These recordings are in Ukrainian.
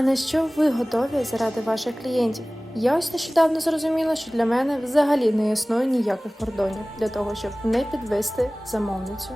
А на що ви готові заради ваших клієнтів? Я ось нещодавно зрозуміла, що для мене взагалі не існує ніяких кордонів для того, щоб не підвести замовницю.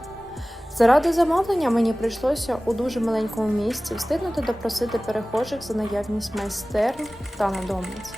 Заради замовлення мені прийшлося у дуже маленькому місці встигнути допросити перехожих за наявність майстерн та надомниць.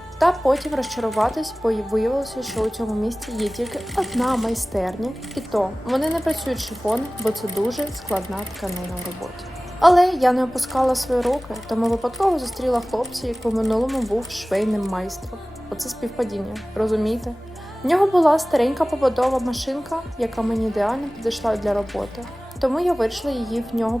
Та потім розчаруватись, бо виявилося, що у цьому місті є тільки одна майстерня, і то вони не працюють шифони, бо це дуже складна тканина в роботі. Але я не опускала свої руки, тому випадково зустріла хлопця, який в минулому був швейним майстром. Оце співпадіння, розумієте? В нього була старенька побутова машинка, яка мені ідеально підійшла для роботи, тому я вирішила її в нього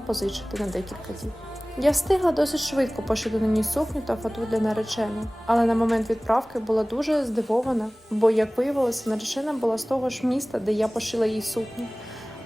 позичити на декілька днів. Я встигла досить швидко пошити на ній сукню та фату для нареченої, але на момент відправки була дуже здивована, бо, як виявилося, наречена була з того ж міста, де я пошила їй сукню.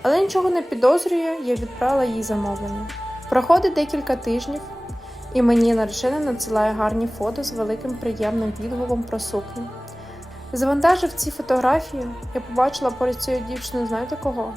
Але нічого не підозрює, я відправила їй замовлення. Проходить декілька тижнів, і мені наречена надсилає гарні фото з великим приємним відгуком про сукню. Завантажив ці фотографії, я побачила поряд цією дівчиною, знаєте кого?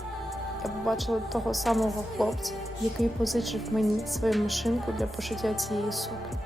Я побачила того самого хлопця, який позичив мені свою машинку для пошиття цієї сукні.